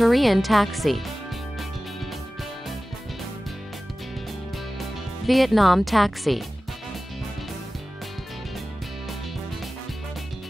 Korean taxi. Vietnam taxi.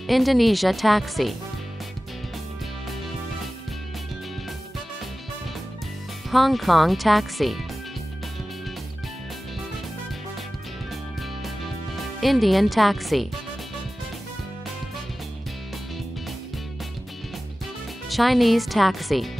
Indonesia taxi. Hong Kong taxi. Indian taxi. Chinese taxi.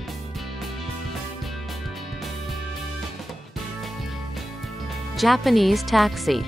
Japanese taxi.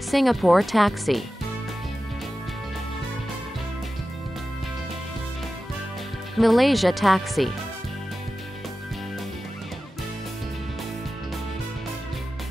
Singapore taxi. Malaysia taxi.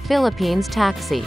Philippines taxi.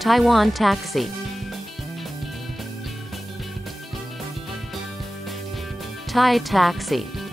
Taiwan taxi. Thai taxi.